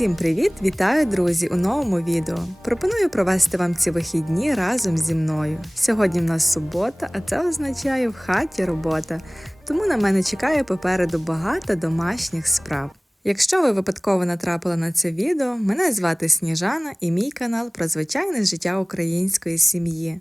Всім привіт! Вітаю, друзі, у новому відео. Пропоную провести вам ці вихідні разом зі мною. Сьогодні в нас субота, а це означає в хаті робота, тому на мене чекає попереду багато домашніх справ. Якщо ви випадково натрапили на це відео, мене звати Сніжана і мій канал про звичайне життя української сім'ї.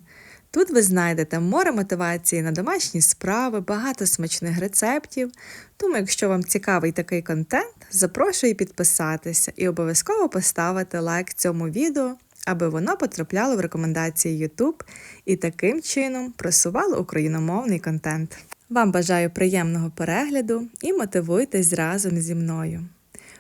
Тут ви знайдете море мотивації на домашні справи, багато смачних рецептів. Тому, якщо вам цікавий такий контент, запрошую підписатися і обов'язково поставити лайк цьому відео, аби воно потрапляло в рекомендації YouTube і таким чином просувало україномовний контент. Вам бажаю приємного перегляду і мотивуйтесь разом зі мною.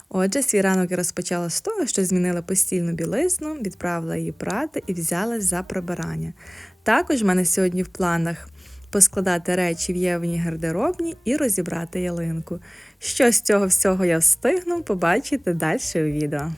Отже, свій ранок я розпочала з того, що змінила постільну білизну, відправила її прати і взялась за прибирання. Також в мене сьогодні в планах поскладати речі в Євні гардеробні і розібрати ялинку. Що з цього всього я встигну, побачите далі у відео.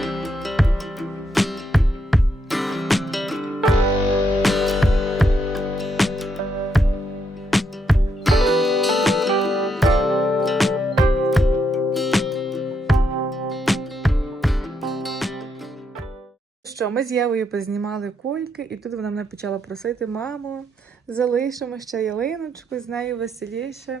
Що ми з Євою познімали кульки, і тут вона мене почала просити: мамо, залишимо ще ялиночку, з нею веселіше.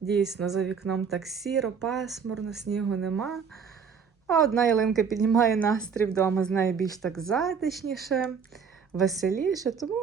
Дійсно, за вікном так сіро, пасмурно, снігу нема. А одна ялинка піднімає настрій вдома, з нею більш так затишніше, веселіше, тому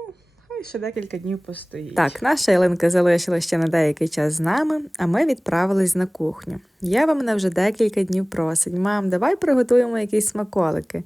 хай ще декілька днів постоїть. Так, наша ялинка залишилася ще на деякий час з нами, а ми відправились на кухню. Єва мене вже декілька днів просить: мам, давай приготуємо якісь смаколики.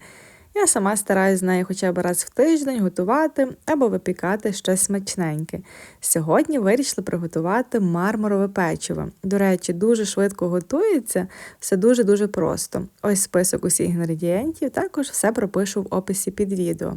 Я сама стараюсь з нею хоча б раз в тиждень готувати або випікати щось смачненьке. Сьогодні вирішила приготувати мармурове печиво. До речі, дуже швидко готується, все дуже-дуже просто. Ось список усіх інгредієнтів, також все пропишу в описі під відео.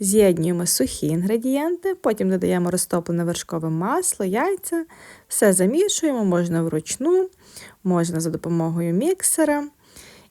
З'єднуємо сухі інгредієнти, потім додаємо розтоплене вершкове масло, яйця, все замішуємо, можна вручну, можна за допомогою міксера.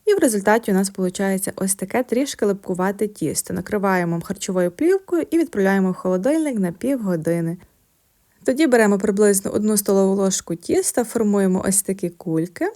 І в результаті у нас виходить ось таке трішки липкувате тісто. Накриваємо харчовою плівкою і відправляємо в холодильник на півгодини. Тоді беремо приблизно одну столову ложку тіста, формуємо ось такі кульки,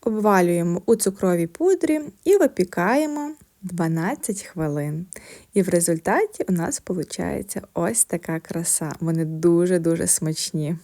обвалюємо у цукровій пудрі і випікаємо 12 хвилин. І в результаті у нас виходить ось така краса. Вони дуже-дуже смачні.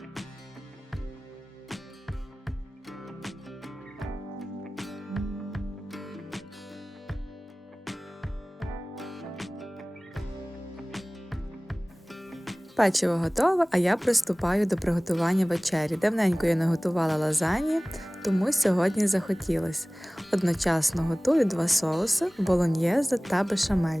Печиво готове, а я приступаю до приготування вечері. Давненько я не готувала лазані, тому сьогодні захотілось. Одночасно готую два соуси болоньєзе та бешамель.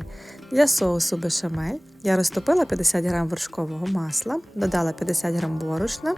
Для соусу бешамель я розтопила 50 г вершкового масла, додала 50 г борошна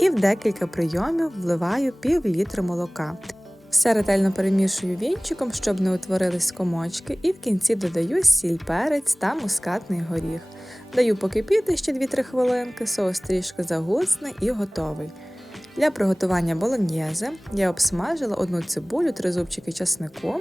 і в декілька прийомів вливаю пів літра молока. Все ретельно перемішую вінчиком, щоб не утворились комочки, і в кінці додаю сіль, перець та мускатний горіх. Даю покипіти ще 2-3 хвилинки, соус трішки загусне і готовий. Для приготування болоньєзе я обсмажила одну цибулю, три зубчики часнику,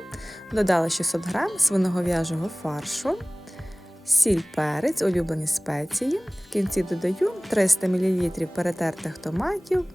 додала 600 г свиногов'яжого фаршу, сіль, перець, улюблені спеції. В кінці додаю 300 мл перетертих томатів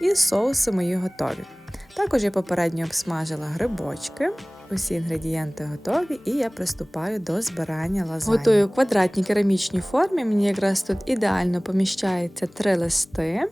і соуси мої готові. Також я попередньо обсмажила грибочки. Усі інгредієнти готові, і я приступаю до збирання лазані. Готую в квадратній керамічній формі. Мені якраз тут ідеально поміщається три листи.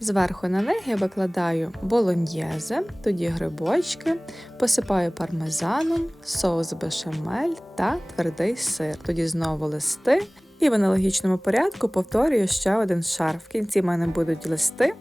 Зверху на них я викладаю болоньєзе, тоді грибочки, посипаю пармезаном, соус бешамель та твердий сир. Тоді знову листи. І в аналогічному порядку повторюю ще один шар. В кінці мене будуть листи,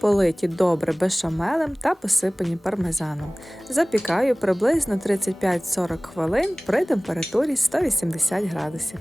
политі добре бешамелем та посипані пармезаном. Запікаю приблизно 35-40 хвилин при температурі 180 градусів.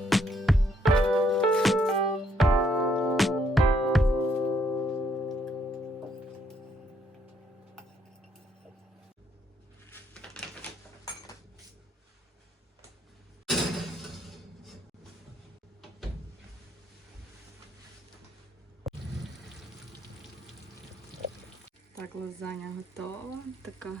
Так, лазаня готова. Така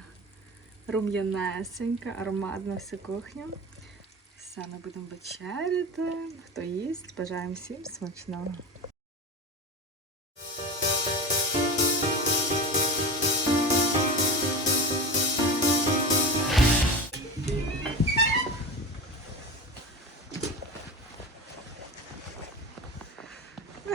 рум'янесенька, ароматна вся кухня. Все, ми будемо вечеряти. Хто їсть, бажаємо всім смачного.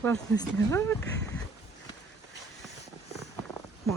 Класний сніжок.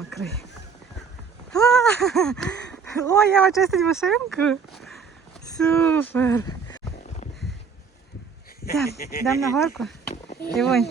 Мокрий. Ой, я очистить машинку. Супер. Йдемо на горку. Івонь.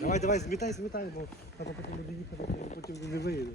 Давай, давай, змітай, змітай, бо треба потім буде їхати, потім не вийде.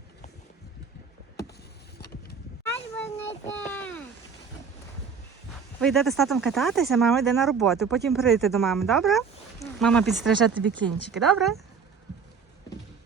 Ви йдете з татом кататися, мама йде на роботу. Потім прийдете до мами, добре? Мама підстриже тобі кінчики, добре?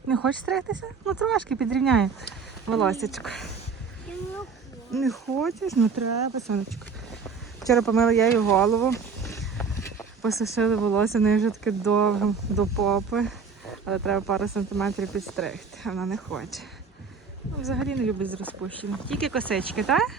Не хочеш стригтися? Ну трошки підрівняю. волосечко. Не хочеш? Ну треба, сонечко. Вчора помила я їй голову. Посушили волосся, в вже таке довге до попи. Але треба пару сантиметрів підстригти. Вона не хоче. Ну, взагалі не любить з розпущеним. Тільки косички, так?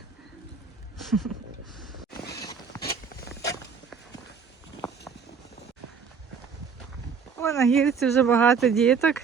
О, на гірці вже багато діток.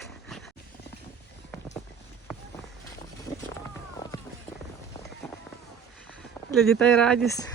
Для дітей радість.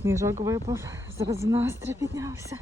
Сніжок випав, зразу настрій піднявся.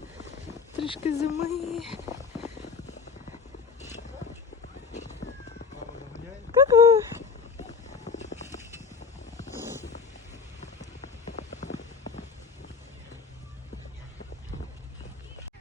Трішки зими. Ку-ку.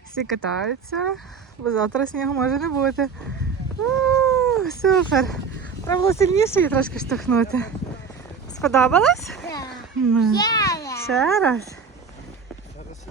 Всі катаються, бо завтра снігу може не бути. У, супер! Треба було сильніше її трошки штовхнути. Сподобалось? Да. М. Яля. Ще раз.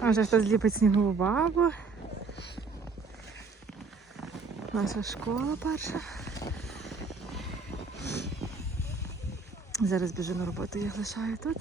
А вже хтось зліпить снігову бабу. Наша школа перша. Зараз біжу на роботу, я лишаю тут.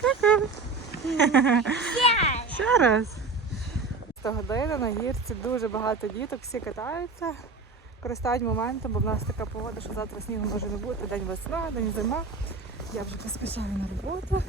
Ку-ку. Ще раз. 100 година на гірці дуже багато діток, всі катаються, користають моментом, бо в нас така погода, що завтра снігу може не бути. День весна, день зима. Я вже поспішаю на роботу.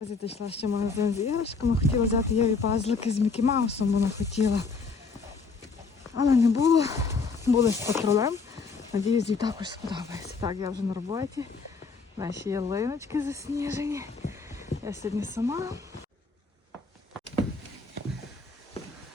Я йшла ще в магазин з іграшками, хотіла взяти Єві пазлики з Мікі Маусом, вона хотіла. Але не було. Були з патрулем. Надіюсь, їй також сподобається. Так, я вже на роботі. Наші ялиночки засніжені. Я сьогодні сама.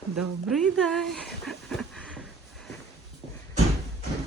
Добрий день.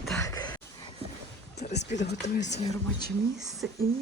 Так. Зараз підготую своє робоче місце і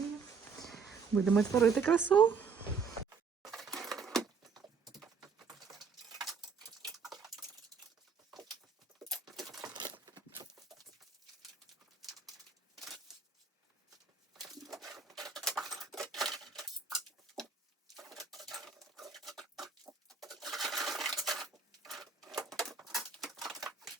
будемо творити красу.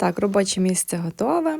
Так, робоче місце готове.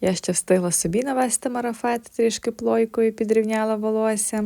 Я ще встигла собі навести марафет, трішки плойкою підрівняла волосся.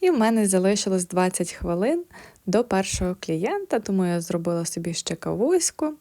І в мене залишилось 20 хвилин до першого клієнта, тому я зробила собі ще кавуську,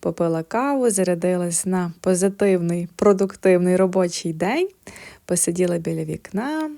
попила каву, зарядилась на позитивний, продуктивний робочий день, посиділа біля вікна,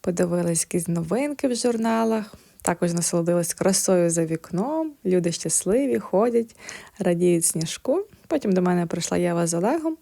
подивилась якісь новинки в журналах, також насолодилась красою за вікном. Люди щасливі, ходять, радіють сніжку. Потім до мене прийшла Єва з Олегом,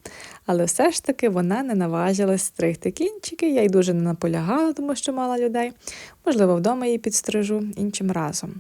але все ж таки вона не наважилась стригти кінчики. Я й дуже не наполягала, тому що мало людей. Можливо, вдома її підстрижу іншим разом.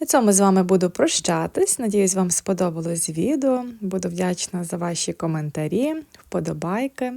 На цьому з вами буду прощатись. Надіюсь, вам сподобалось відео. Буду вдячна за ваші коментарі, вподобайки.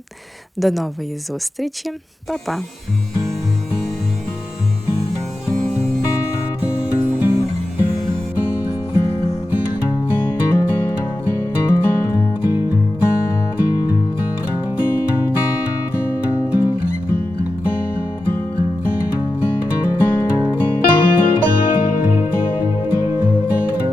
До нової зустрічі. Па-па!